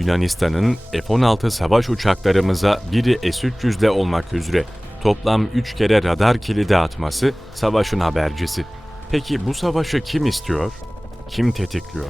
Yunanistan'ın F-16 savaş uçaklarımıza biri S-300'de olmak üzere toplam 3 kere radar kilidi atması savaşın habercisi. Peki bu savaşı kim istiyor? Kim tetikliyor?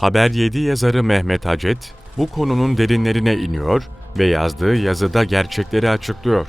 Haber 7 yazarı Mehmet Hacet bu konunun derinlerine iniyor ve yazdığı yazıda gerçekleri açıklıyor.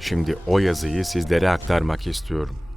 Şimdi o yazıyı sizlere aktarmak istiyorum.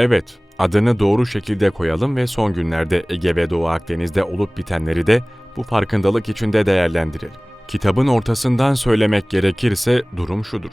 Evet, adını doğru şekilde koyalım ve son günlerde Ege ve Doğu Akdeniz'de olup bitenleri de bu farkındalık içinde değerlendirelim. Kitabın ortasından söylemek gerekirse durum şudur.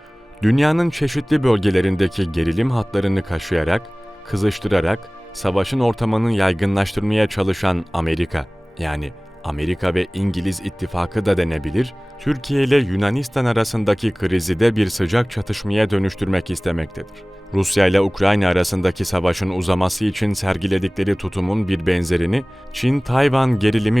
Dünyanın çeşitli bölgelerindeki gerilim hatlarını kaşıyarak, kızıştırarak savaşın ortamını yaygınlaştırmaya çalışan Amerika, yani Amerika ve İngiliz ittifakı da denebilir, Türkiye ile Yunanistan arasındaki krizi de bir sıcak çatışmaya dönüştürmek istemektedir. Rusya ile Ukrayna arasındaki savaşın uzaması için sergiledikleri tutumun bir benzerini, Çin-Tayvan gerilimi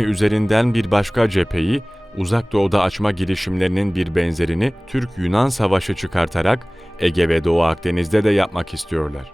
üzerinden bir başka cepheyi, Uzak Doğu'da açma girişimlerinin bir benzerini Türk-Yunan savaşı çıkartarak Ege ve Doğu Akdeniz'de de yapmak istiyorlar.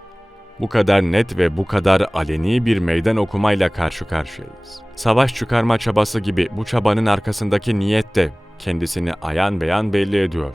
Bu kadar net ve bu kadar aleni bir meydan okumayla karşı karşıyayız. Savaş çıkarma çabası gibi bu çabanın arkasındaki niyet de kendisini ayan beyan belli ediyor.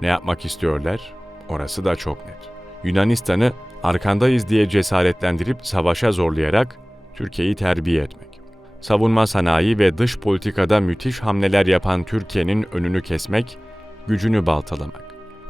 Ne yapmak istiyorlar? Orası da çok net. Yunanistan'ı arkandayız diye cesaretlendirip savaşa zorlayarak Türkiye'yi terbiye etmek. Savunma sanayi ve dış politikada müthiş hamleler yapan Türkiye'nin önünü kesmek, gücünü baltalamak.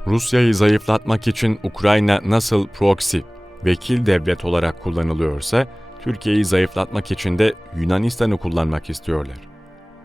Rusya'yı zayıflatmak için Ukrayna nasıl proxy, vekil devlet olarak kullanılıyorsa, Türkiye'yi zayıflatmak için de Yunanistan'ı kullanmak istiyorlar.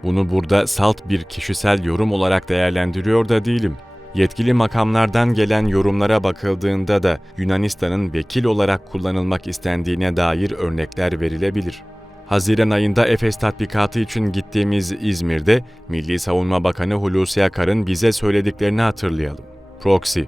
Bunu burada salt bir kişisel yorum olarak değerlendiriyor da değilim. Yetkili makamlardan gelen yorumlara bakıldığında da Yunanistan'ın vekil olarak kullanılmak istendiğine dair örnekler verilebilir. Haziran ayında Efes tatbikatı için gittiğimiz İzmir'de Milli Savunma Bakanı Hulusi Akar'ın bize söylediklerini hatırlayalım. Proxy,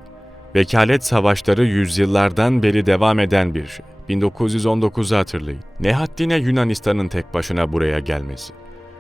vekalet savaşları yüzyıllardan beri devam eden bir şey. 1919'u hatırlayın. Ne haddine Yunanistan'ın tek başına buraya gelmesi.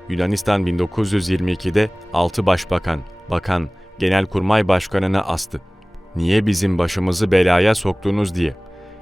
Yunanistan 1922'de 6 başbakan, bakan, genelkurmay başkanına astı. Niye bizim başımızı belaya soktunuz diye.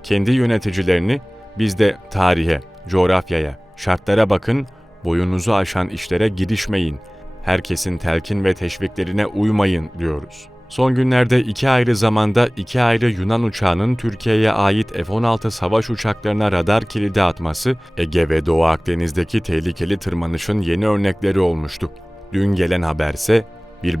Kendi yöneticilerini biz de tarihe, coğrafyaya, şartlara bakın, boyunuzu aşan işlere girişmeyin, herkesin telkin ve teşviklerine uymayın diyoruz. Son günlerde iki ayrı zamanda iki ayrı Yunan uçağının Türkiye'ye ait F-16 savaş uçaklarına radar kilidi atması, Ege ve Doğu Akdeniz'deki tehlikeli tırmanışın yeni örnekleri olmuştu. Dün gelen haberse bir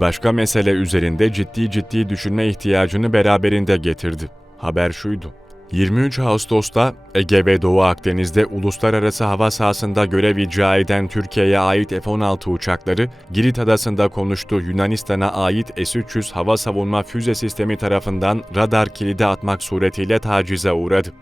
başka mesele üzerinde ciddi ciddi düşünme ihtiyacını beraberinde getirdi. Haber şuydu. 23 Ağustos'ta Ege ve Doğu Akdeniz'de uluslararası hava sahasında görev icra eden Türkiye'ye ait F-16 uçakları Girit Adası'nda konuştu Yunanistan'a ait S-300 hava savunma füze sistemi tarafından radar kilidi atmak suretiyle tacize uğradı.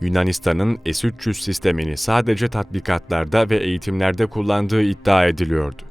Yunanistan'ın S-300 sistemini sadece tatbikatlarda ve eğitimlerde kullandığı iddia ediliyordu.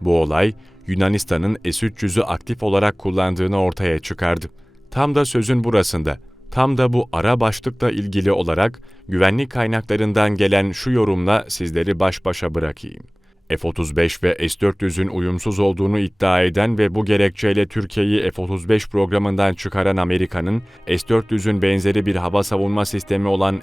Bu olay Yunanistan'ın S-300'ü aktif olarak kullandığını ortaya çıkardı. Tam da sözün burasında. Tam da bu ara başlıkla ilgili olarak güvenlik kaynaklarından gelen şu yorumla sizleri baş başa bırakayım. F-35 ve S-400'ün uyumsuz olduğunu iddia eden ve bu gerekçeyle Türkiye'yi F-35 programından çıkaran Amerika'nın S-400'ün benzeri bir hava savunma sistemi olan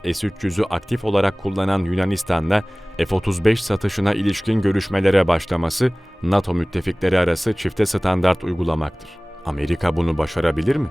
S-300'ü aktif olarak kullanan Yunanistan'la F-35 satışına ilişkin görüşmelere başlaması NATO müttefikleri arası çifte standart uygulamaktır. Amerika bunu başarabilir mi?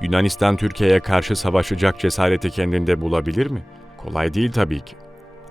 Yunanistan Türkiye'ye karşı savaşacak cesareti kendinde bulabilir mi? Kolay değil tabii ki.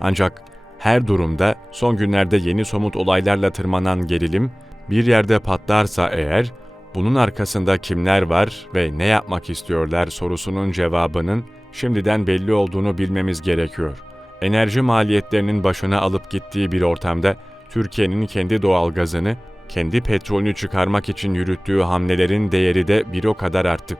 Ancak her durumda son günlerde yeni somut olaylarla tırmanan gerilim bir yerde patlarsa eğer bunun arkasında kimler var ve ne yapmak istiyorlar sorusunun cevabının şimdiden belli olduğunu bilmemiz gerekiyor. Enerji maliyetlerinin başına alıp gittiği bir ortamda Türkiye'nin kendi doğalgazını, kendi petrolünü çıkarmak için yürüttüğü hamlelerin değeri de bir o kadar arttı.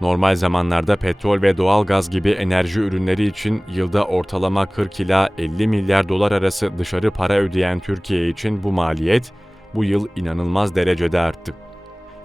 Normal zamanlarda petrol ve doğal gaz gibi enerji ürünleri için yılda ortalama 40 ila 50 milyar dolar arası dışarı para ödeyen Türkiye için bu maliyet bu yıl inanılmaz derecede arttı.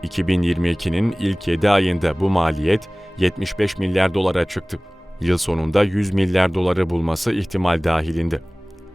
2022'nin ilk 7 ayında bu maliyet 75 milyar dolara çıktı. Yıl sonunda 100 milyar doları bulması ihtimal dahilinde.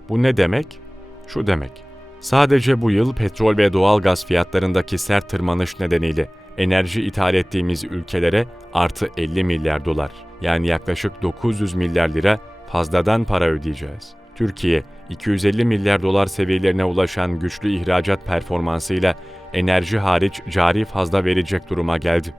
Bu ne demek? Şu demek. Sadece bu yıl petrol ve doğal gaz fiyatlarındaki sert tırmanış nedeniyle enerji ithal ettiğimiz ülkelere artı 50 milyar dolar yani yaklaşık 900 milyar lira fazladan para ödeyeceğiz. Türkiye 250 milyar dolar seviyelerine ulaşan güçlü ihracat performansıyla enerji hariç cari fazla verecek duruma geldi.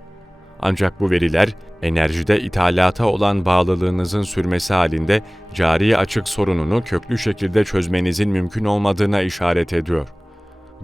Ancak bu veriler enerjide ithalata olan bağlılığınızın sürmesi halinde cari açık sorununu köklü şekilde çözmenizin mümkün olmadığına işaret ediyor.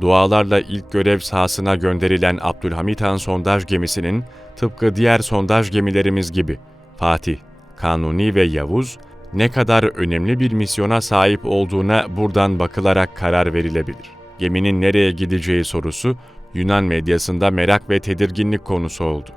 Dualarla ilk görev sahasına gönderilen Abdülhamit Han sondaj gemisinin tıpkı diğer sondaj gemilerimiz gibi Fatih, Kanuni ve Yavuz ne kadar önemli bir misyona sahip olduğuna buradan bakılarak karar verilebilir. Geminin nereye gideceği sorusu Yunan medyasında merak ve tedirginlik konusu oldu.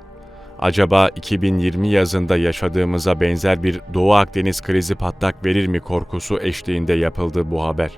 Acaba 2020 yazında yaşadığımıza benzer bir Doğu Akdeniz krizi patlak verir mi korkusu eşliğinde yapıldı bu haber.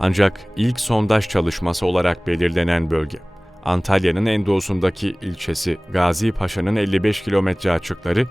Ancak ilk sondaj çalışması olarak belirlenen bölge, Antalya'nın en doğusundaki ilçesi Gazi Paşa'nın 55 kilometre açıkları,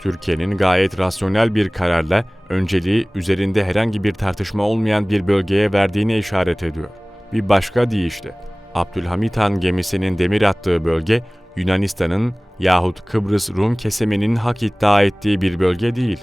Türkiye'nin gayet rasyonel bir kararla önceliği üzerinde herhangi bir tartışma olmayan bir bölgeye verdiğine işaret ediyor. Bir başka deyişle, Abdülhamit Han gemisinin demir attığı bölge, Yunanistan'ın yahut Kıbrıs Rum kesiminin hak iddia ettiği bir bölge değil.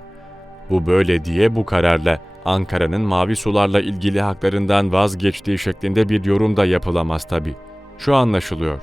Bu böyle diye bu kararla Ankara'nın mavi sularla ilgili haklarından vazgeçtiği şeklinde bir yorum da yapılamaz tabi. Şu anlaşılıyor.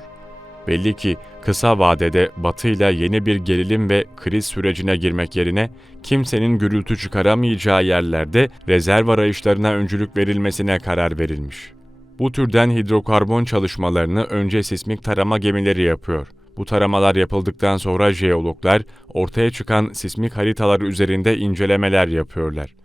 Belli ki kısa vadede Batı ile yeni bir gerilim ve kriz sürecine girmek yerine kimsenin gürültü çıkaramayacağı yerlerde rezerv arayışlarına öncülük verilmesine karar verilmiş. Bu türden hidrokarbon çalışmalarını önce sismik tarama gemileri yapıyor. Bu taramalar yapıldıktan sonra jeologlar ortaya çıkan sismik haritalar üzerinde incelemeler yapıyorlar.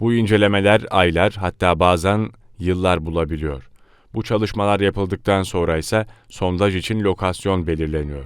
Bu incelemeler aylar hatta bazen yıllar bulabiliyor. Bu çalışmalar yapıldıktan sonra ise sondaj için lokasyon belirleniyor.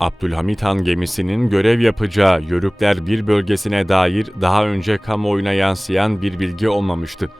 Abdülhamit Han gemisinin görev yapacağı Yörükler bir bölgesine dair daha önce kamuoyuna yansıyan bir bilgi olmamıştı.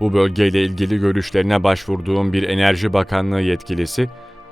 Bu bölgeyle ilgili görüşlerine başvurduğum bir Enerji Bakanlığı yetkilisi,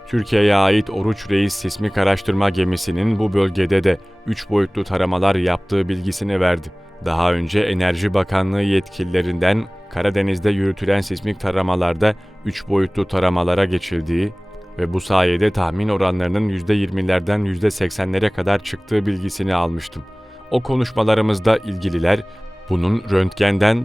Türkiye'ye ait Oruç Reis sismik araştırma gemisinin bu bölgede de 3 boyutlu taramalar yaptığı bilgisini verdi. Daha önce Enerji Bakanlığı yetkililerinden Karadeniz'de yürütülen sismik taramalarda 3 boyutlu taramalara geçildiği ve bu sayede tahmin oranlarının %20'lerden %80'lere kadar çıktığı bilgisini almıştım. O konuşmalarımızda ilgililer bunun röntgenden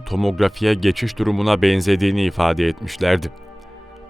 tomografiye geçiş durumuna benzediğini ifade etmişlerdi.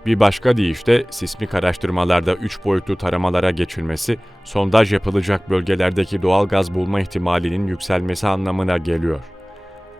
Bir başka deyişle sismik araştırmalarda 3 boyutlu taramalara geçilmesi, sondaj yapılacak bölgelerdeki doğal gaz bulma ihtimalinin yükselmesi anlamına geliyor.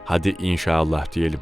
Hadi inşallah diyelim.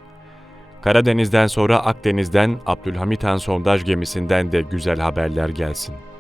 Karadeniz'den sonra Akdeniz'den Abdülhamit Han sondaj gemisinden de güzel haberler gelsin.''